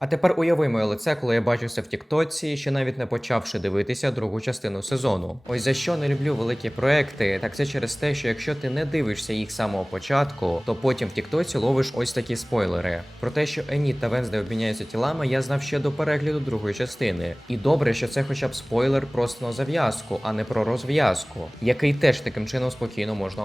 А тепер уяви моє лице, коли я бачився в Тіктоці, ще навіть не почавши дивитися другу частину сезону. Ось за що не люблю великі проекти, так це через те, що якщо ти не дивишся їх з самого початку, то потім в Тіктоці ловиш ось такі спойлери. Про те, що Еніт та Венсдей обміняються тілами, я знав ще до перегляду другої частини. І добре, що це хоча б спойлер просто на зав'язку, а не про розв'язку, який теж таким чином спокійно можна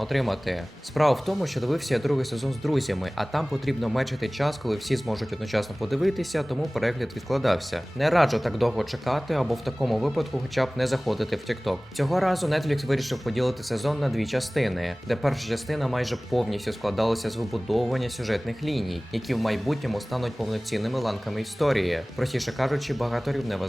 отримати. Справа в тому, що дивився я другий сезон з друзями, а там потрібно мечити час, коли всі зможуть одночасно подивитися, тому перегляд відкладався. Не раджу так довго чекати, або в такому випадку хоча б не заходити в TikTok. Цього разу Netflix вирішив поділити сезон на дві частини, де перша частина майже повністю складалася з вибудовування сюжетних ліній, які в майбутньому стануть повноцінними ланками історії, простіше кажучи, багаторівнева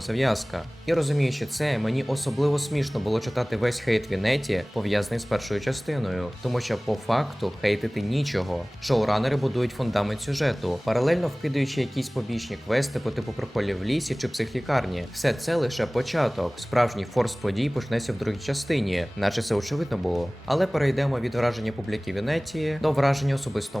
зав'язка. І розуміючи це, мені особливо смішно було читати весь хейт в інеті, пов'язаний з першою частиною, тому що по факту хейтити нічого. Шоуранери будують фундамент сюжету, паралельно вкидаючи якісь побічні квести по типу приколів в лісі чи психлікарні. Все це лише початок. Справжній форс подій почнеться в другій частині, наче це очевидно було. Але перейдемо від враження публіки в інеті до враження особисто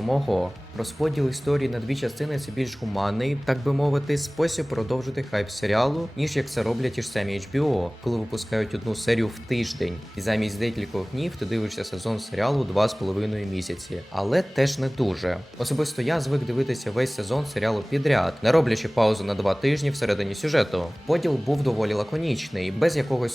мого. Розподіл історії на дві частини це більш гуманний, так би мовити, спосіб продовжити хайп серіалу, ніж як це роблять ті ж самі HBO, коли випускають одну серію в тиждень, і замість декількох днів ти дивишся сезон серіалу два з половиною місяці. Але теж не дуже. Особисто я звик дивитися весь сезон серіалу підряд, не роблячи паузу на два тижні всередині сюжету. Поділ був доволі лаконічний, без якогось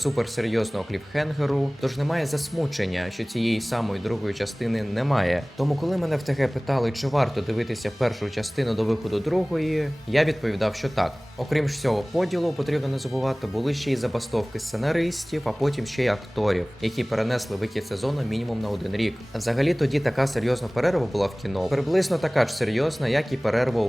суперсерйозного кліпхенгеру, тож немає засмучення, що цієї самої другої частини немає. Тому, коли мене в ТГ питали, чи варто дивитися першу частину до виходу другої, я відповідав, що так. Окрім ж цього поділу, потрібно не забувати, були ще й забастовки сценаристів, а потім ще й акторів, які перенесли вихід сезону мінімум на один рік. Взагалі тоді така серйозна перерва була в кіно, приблизно така ж серйозна, як і перерва у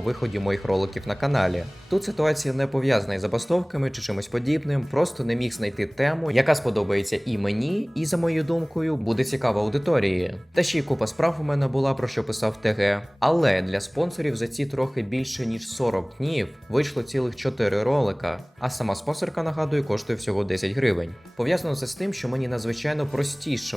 виході моїх роликів на каналі. Тут ситуація не пов'язана із забастовками чи чимось подібним, просто не міг знайти тему, яка сподобається і мені, і за моєю думкою буде цікава аудиторії. Та ще й купа справ у мене була про що писав ТГ. Але для спонсорів за ці трохи більше ніж 40 днів вийшло цілих 4 ролика, а сама спонсорка, нагадую, коштує всього 10 гривень. Пов'язано це з тим, що мені надзвичайно простіше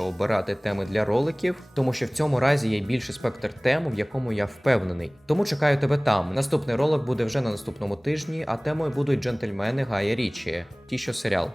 обирати теми для роликів, тому що в цьому разі є більший спектр тем, в якому я впевнений. Тому чекаю тебе там. Наступний ролик буде вже на наступному тижні, а темою будуть джентльмени Гая Річі, ті, що серіал.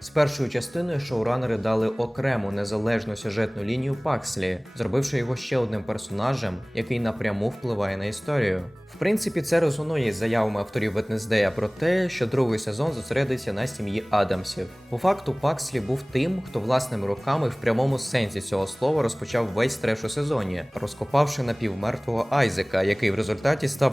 З першою частиною шоуранери дали окрему незалежну сюжетну лінію Пакслі, зробивши його ще одним персонажем, який напряму впливає на історію. В принципі, це резонує з заявами авторів Wednesday про те, що другий сезон зосередиться на сім'ї Адамсів. По факту, Пакслі був тим, хто власними руками в прямому сенсі цього слова розпочав весь треш у сезоні, розкопавши напівмертвого Айзека, який в результаті став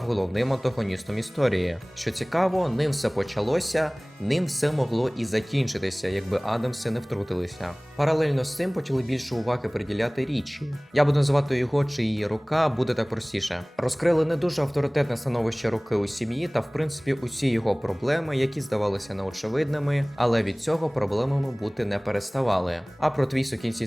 головним антагоністом історії. Що цікаво, ним все почалося, ним все могло і закінчитися, якби Адамси не втрутилися. Паралельно з цим почали більше уваги приділяти річі. Я буду називати його чи її рука, буде так простіше. Розкрили не дуже авторитетне становище руки у сім'ї та, в принципі, усі його проблеми, які здавалися неочевидними, але від цього проблемами бути не переставали. А про твіст у кінці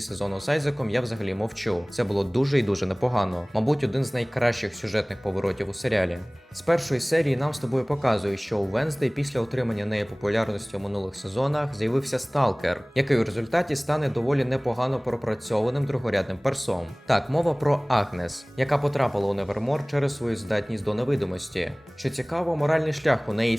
сезону з Айзеком я взагалі мовчу. Це було дуже і дуже непогано. Мабуть, один з найкращих сюжетних поворотів у серіалі. З першої серії нам з тобою показують, що у Венздей після отримання неї популярності у минулих сезонах з'явився сталкер, який у результаті стане доволі непогано пропрацьованим другорядним персом. Так, мова про Агнес, яка потрапила у Невермор через свою здатність до невидимості. Що цікаво, моральний шлях у неї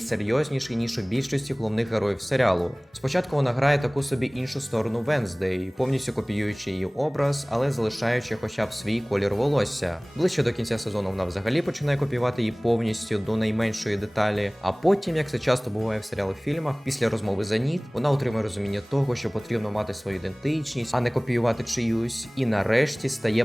серйозніший ніж у більшості головних героїв серіалу. Спочатку вона грає таку собі іншу сторону Венздей, повністю копіюючи її образ, але залишаючи хоча б свій колір волосся. Ближче до кінця сезону вона взагалі починає копіювати її повністю до найменшої деталі. А потім, як це часто буває в серіалах фільмах, після розмови за ніт, вона отримує розуміння того, що потрібно мати свою ідентичність, а не копіювати чиюсь, і нарешті стає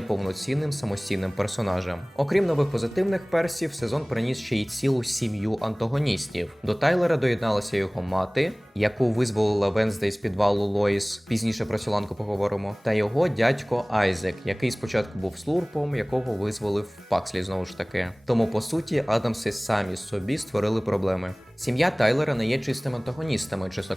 повноцінним самостійним персонажем. Окрім нових позитивних персів, сезон приніс ще й цілу сім'ю антагоністів. До Тайлера доєдналася його мати, яку визволила Венздей з підвалу Лоїс. Пізніше про цю поговоримо. Та його дядько Айзек, який спочатку був слурпом, якого визволив Пакслі знову ж таки. Тому по суті Адамси самі собі створили проблеми. Сім'я Тайлера не є чистими антагоністами, чесно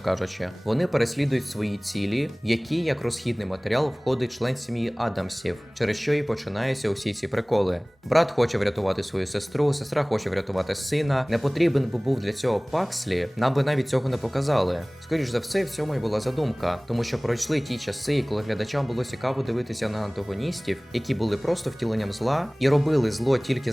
кажучи. Вони переслідують свої цілі, які як розхідний матеріал входить член сім'ї Адамсів, через що і починаються усі ці приколи. Брат хоче врятувати свою сестру, сестра хоче врятувати сина. Не потрібен би був для цього Пакслі, нам би навіть цього не показали. Скоріш за все, в цьому і була задумка, тому що пройшли ті часи, коли глядачам було цікаво дивитися на антагоністів, які були просто втіленням зла і робили зло тільки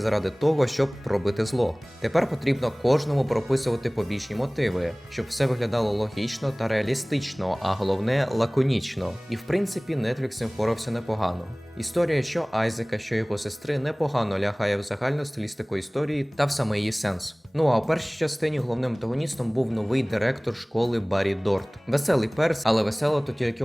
заради того, щоб пробити зло. Тепер потрібно кожному прописувати побічні мотиви, щоб все виглядало логічно та реалістично, а головне лаконічно. І в принципі, Netflix цим впорався непогано. Історія, що Айзека, що його сестри непогано лягає в загальну стилістику історії та в саме її сенс. Ну а у першій частині головним антагоністом був новий директор школи Баррі Дорт. Веселий перс, але весела то тільки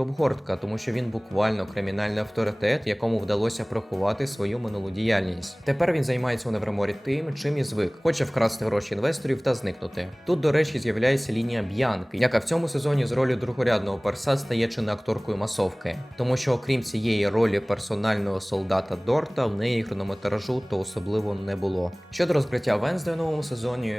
обгортка, тому що він буквально кримінальний авторитет, якому вдалося приховати свою минулу діяльність. Тепер він займається у Неверморі тим, чим і звик, хоче вкрасти гроші інвесторів та зникнути. Тут, до речі, з'являється лінія Б'янки, яка в цьому сезоні з ролі другорядного перса стає чи не акторкою масовки, тому що окрім цієї ролі персонального солдата Дорта, в неї хронометражу то особливо не було. Щодо розкриття Венсдей у новому сезоні,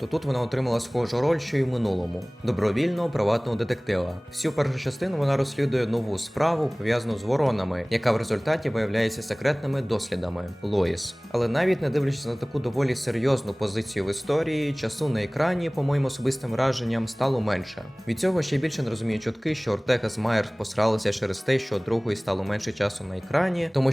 то тут вона отримала схожу роль, що й в минулому добровільного приватного детектива. Всю першу частину вона розслідує нову справу, пов'язану з воронами, яка в результаті виявляється секретними дослідами Лоїс. Але навіть не дивлячись на таку доволі серйозну позицію в історії, часу на екрані, по моїм особистим враженням, стало менше. Від цього ще більше не розумію чутки, що Ортега з Майерс посралися через те, що другої стало менше часу на екрані, тому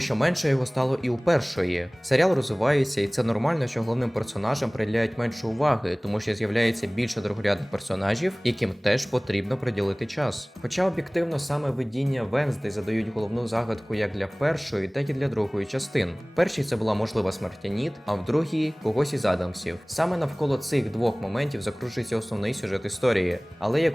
що менше його стало і у першої. Серіал розвивається, і це нормально, що головним персонажам приділяють менше уваги, тому що з'являється більше другорядних персонажів, яким теж потрібно приділити час. Хоча об'єктивно саме видіння Венздей задають головну загадку як для першої, так і для другої частин. В першій це була можлива смерть Аніт, а в другій когось із Адамсів. Саме навколо цих двох моментів закружується основний сюжет історії. Але як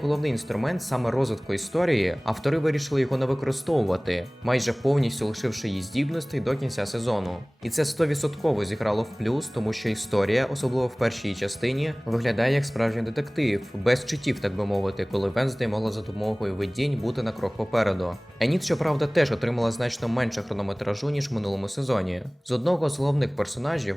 головний інструмент саме розвитку історії, автори вирішили його не використовувати, майже повністю лишивши її здібностей до кінця сезону. І це 100% зіграло в плюс, тому що історія, особливо в першій частині, виглядає як справжній детектив, без читів, так би мовити, коли Венздей могла за допомогою видінь бути на крок попереду. Еніт, щоправда, теж отримала значно менше хронометражу, ніж в минулому сезоні. З одного з головних персонажів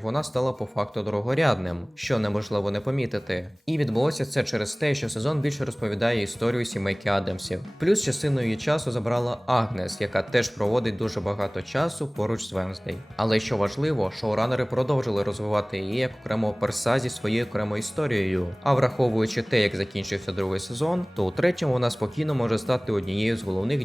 вона стала по факту дорогорядним, що неможливо не помітити. І відбулося це через те, що сезон більше розповідає історію сімейки Адамсів. Плюс частиною її часу забрала Агнес, яка теж проводить дуже багато часу поруч з Венздей. Але що важливо, шоуранери продовжили розвивати її як окремого перса зі своєю окремою історією. А враховуючи те, як закінчився другий сезон, то у третьому вона спокійно може стати однією з головних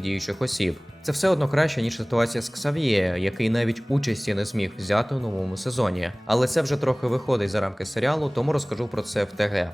діючих осіб. Це все одно краще, ніж ситуація з Ксав'є, який навіть участі не зміг взяти у новому сезоні. Але це вже трохи виходить за рамки серіалу, тому розкажу про це в ТГ.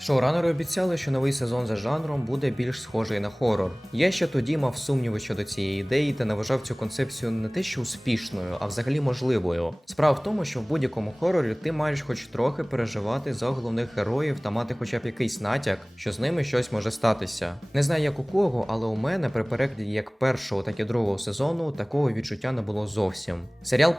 Шоуранери обіцяли, що новий сезон за жанром буде більш схожий на хорор. Я ще тоді мав сумніви щодо цієї ідеї та не вважав цю концепцію не те, що успішною, а взагалі можливою. Справа в тому, що в будь-якому хорорі ти маєш хоч трохи переживати за головних героїв та мати хоча б якийсь натяк, що з ними щось може статися. Не знаю як у кого, але у мене при перегляді як першого, так і другого сезону такого відчуття не було зовсім. Серіал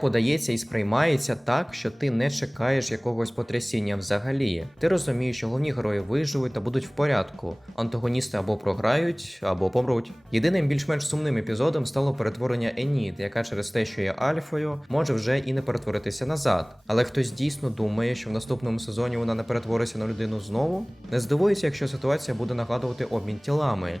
подається і сприймається так, що ти не чекаєш якогось потрясіння взагалі. Ти розумієш, що головні герої виживуть та будуть в порядку. Антагоністи або програють, або помруть. Єдиним більш-менш сумним епізодом стало перетворення Еніт, яка через те, що є альфою, може вже і не перетворитися назад. Але хтось дійсно думає, що в наступному сезоні вона не перетвориться на людину знову. Не здивується, якщо ситуація буде нагадувати обмін тілами,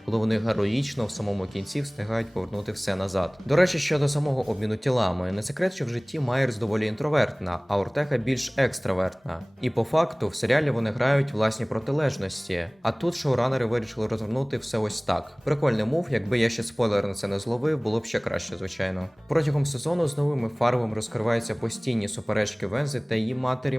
коли вони героїчно в самому кінці встигають повернути все назад. До речі, щодо самого обміну тілами, не секрет, що в житті Майерс доволі інтровертна, а Ортега більш екстравертна. І по факту в серіалі вони грають власні протилежності. А тут шоуранери вирішили розвернути все ось так. Прикольний мув, якби я ще спойлер на це не зловив, було б ще краще, звичайно. Протягом сезону з новими фарбами розкриваються постійні суперечки Вензи та її матері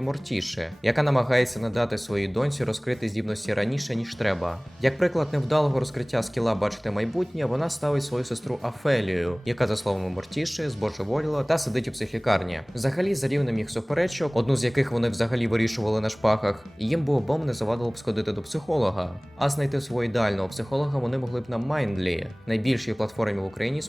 Мортіші, яка намагається надати своїй доньці розкрити здібності раніше ніж треба. Як приклад невдалого розкриття скіла бачити майбутнє, вона ставить свою сестру Афелію, яка, за словами Мортіші, збожеволіла та сидить у психлікарні. Взагалі, за рівнем їх суперечок, одну з яких вони взагалі вирішували на шпахах, їм би обом не завадило б сходити до психолога. А знайти свого ідеального психолога вони могли б на Mindly, найбільшій платформі в Україні з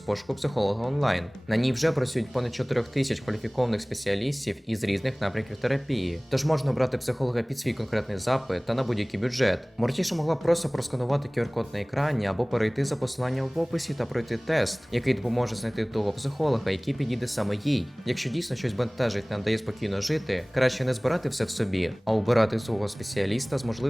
пошуку психолога онлайн. На ній вже працюють понад 4 тисяч кваліфікованих спеціалістів із різних напрямків терапії. Тож можна обрати психолога під свій конкретний запит та на будь-який бюджет. Мортіша могла просто просканувати QR-код на екрані або перейти за посиланням в описі та пройти тест, який допоможе знайти того психолога, який підійде саме їй. Якщо дійсно щось бентежить та не дає спокійно жити, краще не збирати все в собі, а обирати свого спеціаліста з можливістю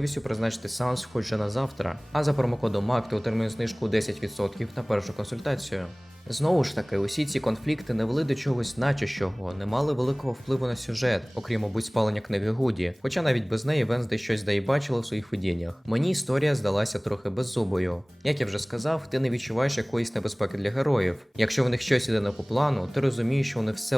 можливістю призначити сеанс хоч на завтра. А за промокодом MAC ти отримуєш знижку 10% на першу консультацію. Знову ж таки, усі ці конфлікти не вели до чогось значущого, не мали великого впливу на сюжет, окрім, мабуть, спалення книги Гуді. Хоча навіть без неї Венсдей щось бачила в своїх видіннях. Мені історія здалася трохи беззубою. Як я вже сказав, ти не відчуваєш якоїсь небезпеки для героїв. Якщо в них щось іде не по плану, ти розумієш, що вони все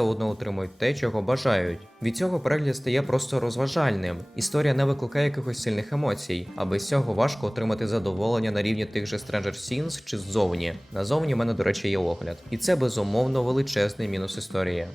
одно отримують те, чого бажають. Від цього перегляд стає просто розважальним. Історія не викликає якихось сильних емоцій, а без цього важко отримати задоволення на рівні тих же Stranger Things чи ззовні. Назовні в мене, до речі, є огляд. І це безумовно величезний мінус історії.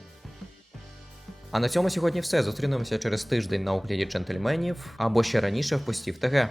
А на цьому сьогодні все. Зустрінемося через тиждень на огляді джентльменів або ще раніше в пості в ТГ.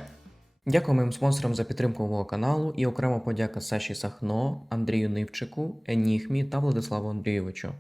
Дякую моїм спонсорам за підтримку мого каналу і окрема подяка Саші Сахно, Андрію Нивчику, Енігмі та Владиславу Андрійовичу.